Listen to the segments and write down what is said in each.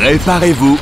Préparez-vous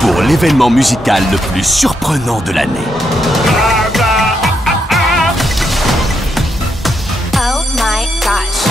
pour l'événement musical le plus surprenant de l'année. Oh my gosh.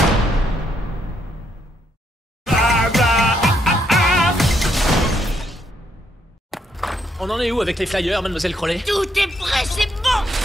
On en est où avec les flyers, mademoiselle Crowley Tout est prêt, c'est bon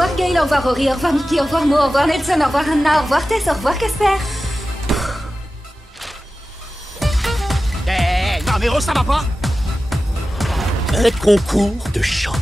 revoir Gail, au revoir Rory, au revoir Mickey, au revoir Mo, au revoir Nelson, au revoir Anna, au revoir Tess, au revoir Casper. Eh, non mais Rose, ça va pas Un concours de chant.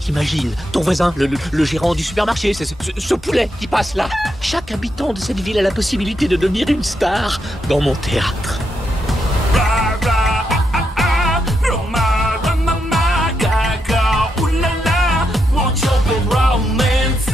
T'imagines, ton voisin, le, le- le gérant du supermarché, c'est ce, ce- ce poulet qui passe là. Chaque habitant de cette ville a la possibilité de devenir une star dans mon théâtre.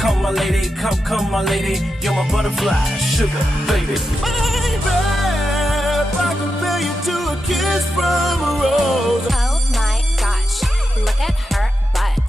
Come my lady, come, come my lady, you're my butterfly, sugar baby. Baby, if I feel you to a kiss from a rose. Oh my gosh. Look at her butt.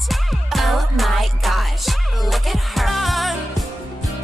Oh my gosh. Look at her. Ride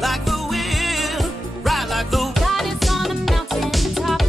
like the wind, ride like the God is on a mountain top.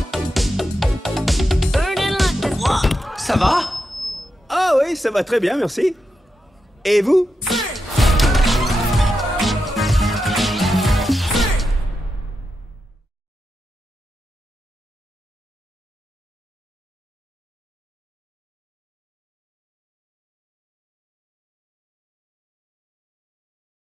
Burning like the Ça va? Ah oui, ça va très bien, merci. Et vous?